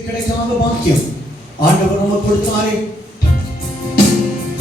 கிடைக்காத பாக்கியம். ஆண்டவர் நமக்கு கொடுத்தாரே.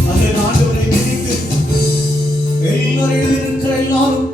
அந்த ஆண்டவரை நினைத்து எல்லாரும் எழுதியிருக்கிற எல்லாரும்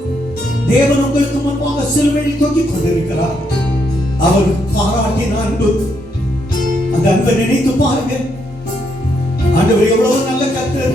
தேவன் உங்களுக்கு முன்பாக சிலுவையில் தொங்கிக் கொண்டிருக்கிறார். அவர் பாராட்டின அன்பு. அந்த அன்பை நினைத்து பாருங்க. ஆண்டவர் எவ்வளவு நல்ல கத்து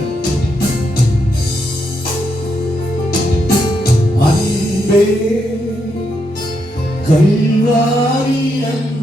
அன்பே கல்வாரி அன்பு.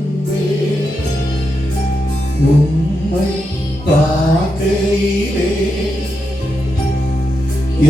உம்மை பார்க்கையிலே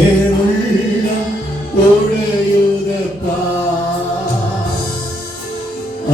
என் உடையுதப்பா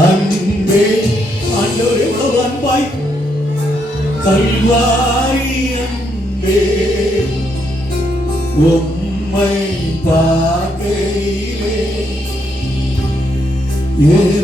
அன்பே ஆண்டவர் எவ்வளவு அன்பாய். கல்வாரி அன்பே உம்மை பார்க்கையிலே என்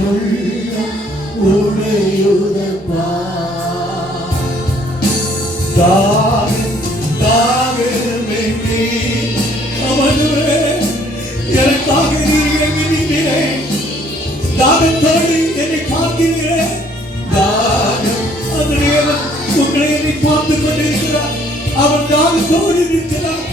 அவன் நிற்கிறார்.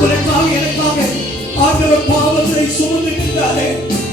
உனக்காக எனக்காக ஆண்டவர் பாவத்தை சுமந்துகின்றாரே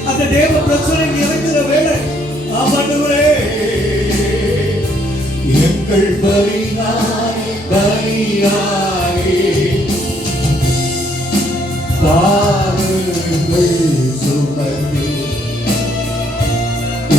அந்த தேவ பிரச்சனை இறங்குற வேலை ஆமாண்டவரே எங்கள் பரிகாரி பரியாரே பாருங்கள் சுமந்து.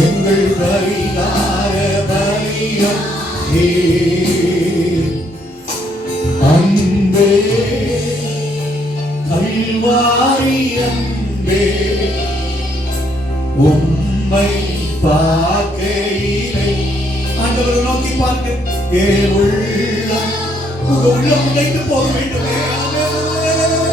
எங்கள் பரிகார பரியாரே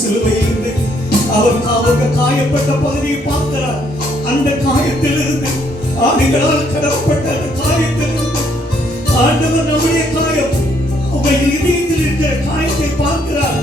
சிலுவையிலிருந்து அவர் அவங்க காயப்பட்ட பகுதியை பார்க்கிறார். அந்த காயத்திலிருந்து ஆணிகளால் கடப்பட்ட ஆண்டவர் நம்முடைய காயம். உங்கள் இதயத்தில் இருக்கிற காயத்தை பார்க்கிறார்.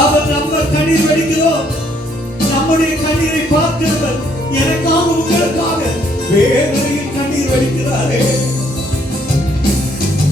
அவர் நம்ம கண்ணீர் வடிக்கிறோம். நம்முடைய கண்ணீரை பார்க்கிறவர் எனக்காக உங்களுக்காக வேதனையில் கண்ணீர் வடிக்கிறாரே.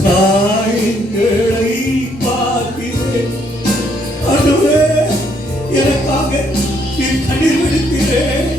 காயங்களை பார்க்கிறேன் அதுவே எனக்காக நீ கண்ணீர் வடிக்கிறேன்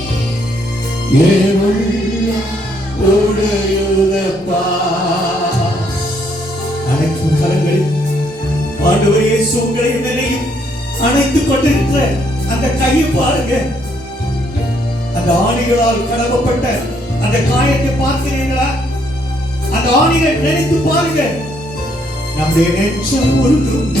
நெஞ்சம் உருகுங்க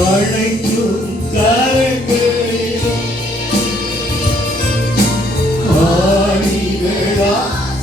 அழைக்கும் கரங்களில்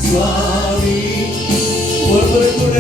சுவாமி ஒருவர் கூட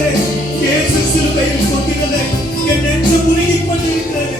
நினைத்து பார்க்கிறேன் இயேசு சிலுவையில் கொண்டிருந்ததை என் நெஞ்சு கொண்டிருக்கிறது.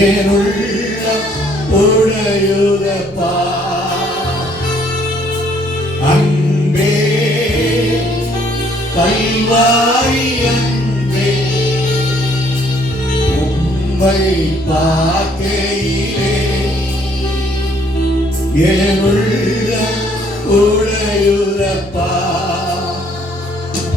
ஏனுள்ள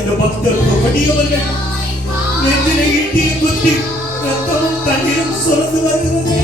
ஆண்டவரே பக்தர்கள் பக்தர் கடியவர்கள் நெஞ்சிலே குத்தி ரத்தமும் தண்ணீரும் சுரந்து வருகிறது.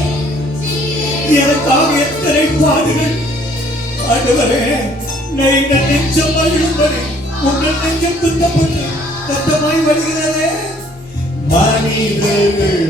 எனக்காக எத்தனை பாடுகள். ஆண்டவரே நீங்கள் நெஞ்சம் மகிழும்படி உங்கள் நெஞ்சம் குத்தப்பட்டு ரத்தமாய் வருகிறதே. மனிதர்கள்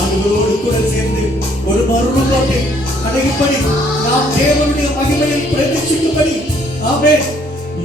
அவர்களோடு கூட சேர்ந்து ஒரு மறுபடி அடையும்படி நாம் தேவனுடைய மகிமையில் பிரதிஷ்டிக்கும்படி. ஆமே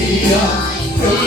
நதியா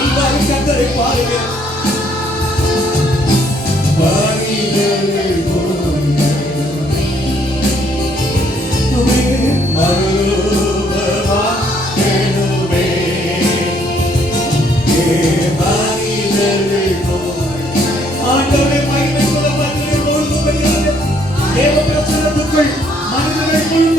எல்லாரும் கத்தரை பாருங்க மனிதர்கள்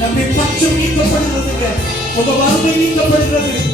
நம்முடைய பச்சம் நீக்கப்படுகிறதுங்க. உங்க வறுமை நீக்கப்படுகிறது.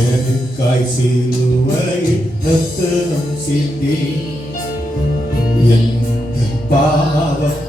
எனக்காய் சிலுவையில் ரத்தனம் சிந்தி என் பாவம்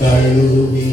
கழுவி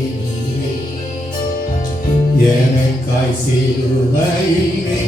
எனக்காய் சிலுவையிலே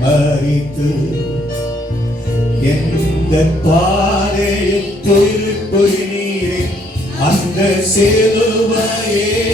மறித்து எந்த பாதையில் நீரே அந்த சிலுவையே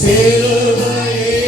சிலுவையே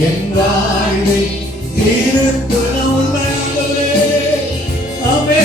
என் வாழ்வை தீர்ப்பு அமே ஆமே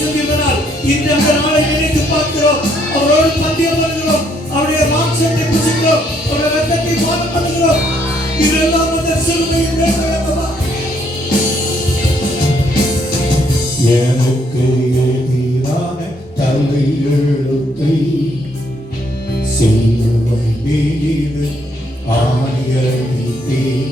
ரத்தத்தை இன்று அந்த நாளை நினைத்து பார்க்கிறோம். அவரோடு பந்தியம் வருகிறோம் அவருடைய மாம்சத்தை புசிக்கிறோம் அவருடைய ரத்தத்தை பானம் பண்ணுகிறோம். இதெல்லாம் அந்த சிலுவையில்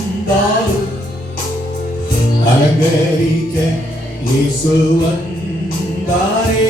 கிடந்தாலும் அலங்கரிக்க இயேசு வந்தாரே.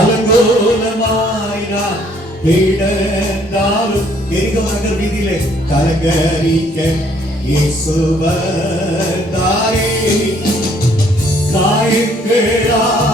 அலங்கோலமாய் நான் கிடந்தாலும் எரிகோ நகர் வீதியிலே கலங்கரிக்க இயேசு வந்தாரே. காயங்களாகும்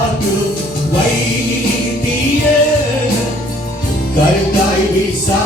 வைத்திய கருத்தாய் வீசா.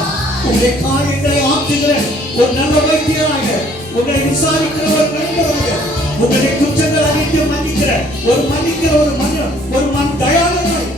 உங்களுடைய காரியங்களை ஆற்றுகிற ஒரு நல்ல வைத்தியராக உங்களை விசாரிக்கிற ஒரு நண்பராக உங்களுடைய குற்றங்கள் அனைத்து மன்னிக்கிற ஒரு மன்னிக்கிற ஒரு மன்ன ஒரு மண் தயாளனாய்.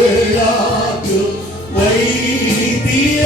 காயங்களாகும் வைத்திய.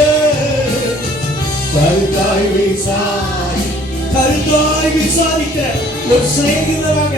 கருத்தாய் வீசாய் கருத்தாய் விசாரிக்கிற ஒரு சிநேகிதராக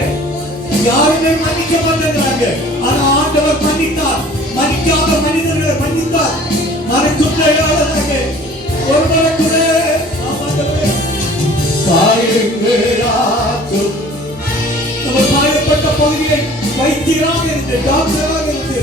யாருமே மன்னிக்க மாட்டேங்கிறாங்க ஆனா ஆண்டவர் மன்னித்தார் மன்னிக்காத மனிதர்களை மன்னித்தார் மறைக்கும் தயாளனாக காயப்பட்ட பகுதியை வைத்தியராக இருந்து டாக்டராக இருந்து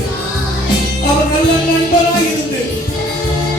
அவர் நல்ல நண்பராக இருந்து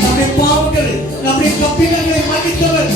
நம்முடைய பாவங்கள் நம்முடைய தப்பினங்களை மன்னித்தவர்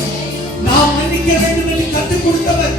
நாம் மன்னிக்க வேண்டும் என்று கற்றுக் கொடுத்தவர்.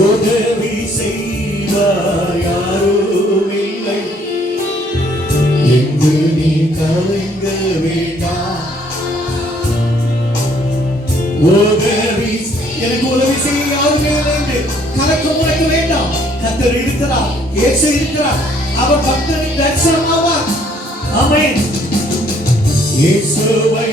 உதவி செய்வார்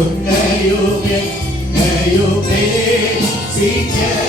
ഉന്നയുമേ ഉന്നയുമേ സിക്കേ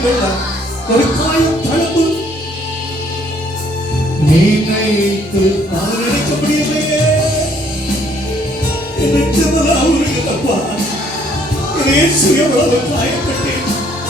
அழைக்கிற கரங்கள் ஒரு காயம் தழும்பு நினைத்து நான் நினைக்க முடியலையே நிச்சயமாக உருகுதப்பா இயேசு எவ்வளவு காயப்பட்டேன்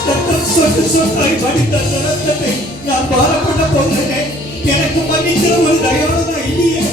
ரத்தம் சொட்டு சொட்டாய் வடித்த அந்த ரத்தத்தை நான் பாரப்பட போகிறேன் எனக்கு மன்னிக்கிற ஒரு தயாரதா இல்லையே.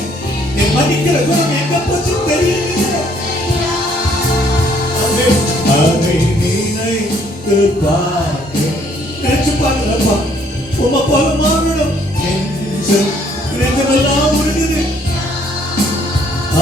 என் மன்னிக்கிற குணம் எங்க போச்சு தெரியலையே. அதை நினைத்து பார்க்க பலமா உம பலமாகணும் நெஞ்சமெல்லாம் உருகுது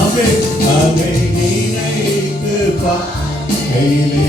அவை அவை நினைத்து கையிலே.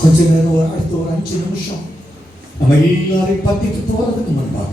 கொஞ்ச நேரம் அடுத்த ஒரு அஞ்சு நிமிஷம். நம்ம எல்லாரையும் பத்திக்கு போறதுக்கு முன்பாக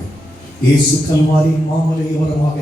இயேசு கல்வாரியின் மாமலை ஓரமாக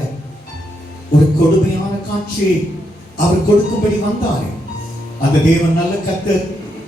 ஒரு கொடுமையான காட்சியை அவர் கொடுக்கும்படி வந்தாரே. அந்த தேவன் நல்ல கத்தர்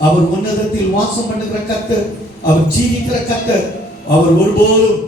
அவர் உன்னதத்தில் வாசம் பண்ணுகிற கத்தர் அவர் ஜீவிக்கிற கத்தர் அவர் ஒருபோதும்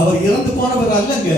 அவர் இறந்து போனவர் அல்லங்க.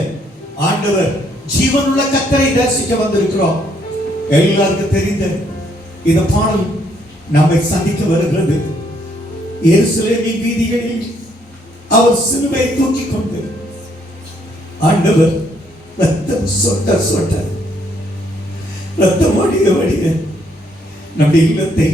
ஆண்டவர் ஜீவனுள்ள கத்தரை தரிசிக்க வந்திருக்கிறோம். எல்லாருக்கும் தெரிந்த இந்த பாடல் நம்மை சந்திக்க வருகிறது. எருசலேமின் வீதிகளில் அவர் சிலுவை தூக்கி கொண்டு ஆண்டவர் ரத்தம் சொட்ட சொட்ட ரத்தம் வடிய வடிய நம்முடைய இல்லத்தை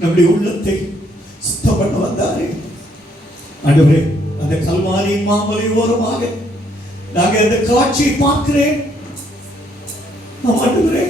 நம்முடைய உள்ளத்தை சுத்தம் பண்ண வந்தாரே. ஆண்டவரே அந்த கல்வாரி மாமலை ஓரமாக நாங்க அந்த காட்சியை பார்க்கிறேன். ஆண்டவரே.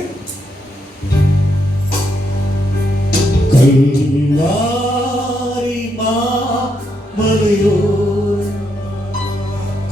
கல்வாரி மாமலையோ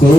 கோ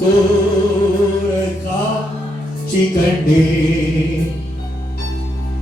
கோர காட்சி கண்டே.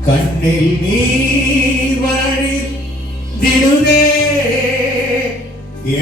கண்ணில் நீர் வழி திடுதே.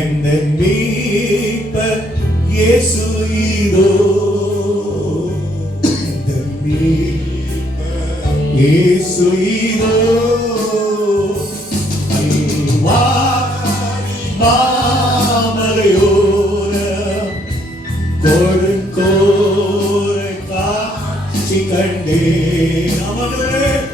எந்த மீட்பர் இயேசு இதோ? எந்த மீட்பர் இயேசு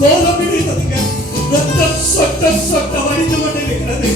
வெள்ளம் கோலம் ரத்தம் சொட்ட சொட்ட வடிந்து கொண்டிருக்கிறது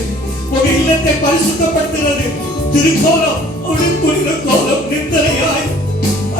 உங்க இல்லத்தை பரிசுத்தப்படுத்துகிறது திருக்கோலம் ஒளிப்புரிகிற கோலம் நிந்தனையாய்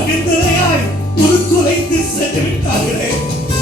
நிந்தனையாய் உருக்குலைந்து சென்று விட்டார்களே.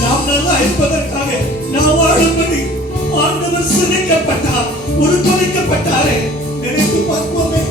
நாம் நல்லா இருப்பதற்காக நாம் வாழும்படி ஆண்டவர் சிதைக்கப்பட்டார் உருக்குலைக்கப்பட்டாரே. நினைத்து பார்ப்போமே.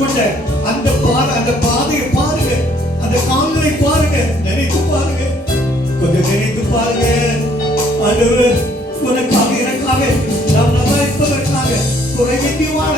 கொண்ட அந்த பாத அந்த பாதையை பாருங்க. அந்த கால்களை பாருங்க. நினைத்து பாருங்க. கொஞ்சம் நினைத்து பாருங்க. ஆண்டவர் உனக்காக எனக்காக நாம் நல்லா இருப்பதற்காக குறைவித்தியமான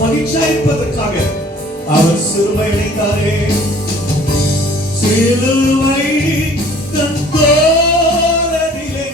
மகிழ்ச்சியா இருப்பதற்காக. அவர் சிறுமை அடைந்தாரே சிலுவை தன் தோழனிலே.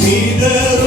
சீதரோ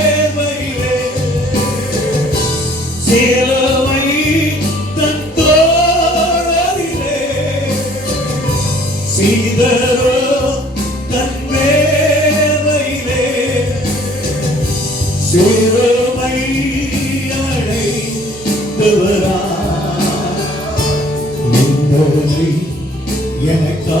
எனக்கா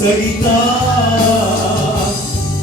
சரிதா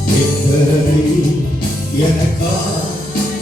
நின்றதை எனக்கா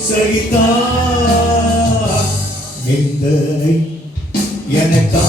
சரிதா நின்றதை எனக்கா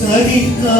சரிதா.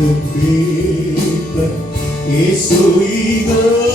என்று மீட்பர் இயேசு நீரோ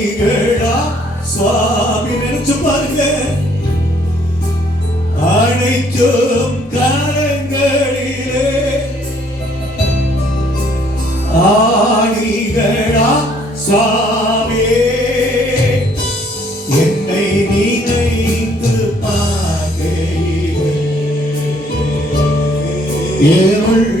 ஏவள்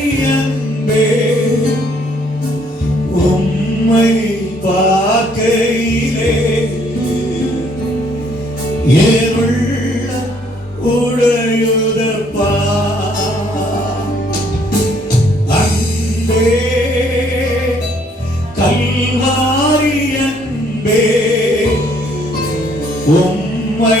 உம்மை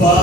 பா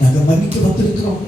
நாங்கள் மன்னிக்க வந்திருக்கிறோம்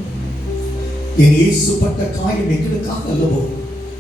என் இயேசுப்பட்ட காயம் எங்களுக்காக அல்லவோ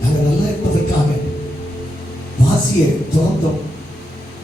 நாங்கள் நல்லா இருப்பதற்காக. வாசியை துறந்தோம்.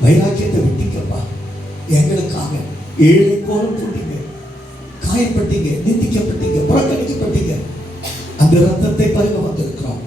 வைராக்கியத்தை விட்டீங்கப்பா எங்களுக்காக ஏழை கோலம் போட்டீங்க. காயப்பட்டீங்க நிந்திக்கப்பட்டீங்க புறக்கணிக்கப்பட்டீங்க. அந்த ரத்தத்தை பருக வந்திருக்கிறோம்.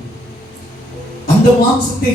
அந்த மாம்சத்தை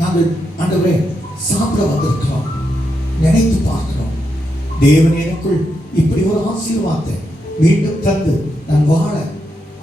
நாங்கள் ஆண்டவரே சாப்பிட வந்திருக்கிறோம். நினைத்து பார்க்கிறோம். தேவன் எனக்குள் இப்படி ஒரு ஆசீர்வாதத்தை மீண்டும் தந்து நான் வாழ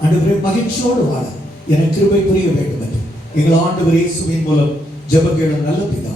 ஆண்டவரே மகிழ்ச்சியோடு வாழ. எனக்கு கிருபை புரிய வேண்டும் என்று. எங்கள் ஆண்டவர் இயேசுவின் மூலம் ஜெபம் நல்ல பிதா.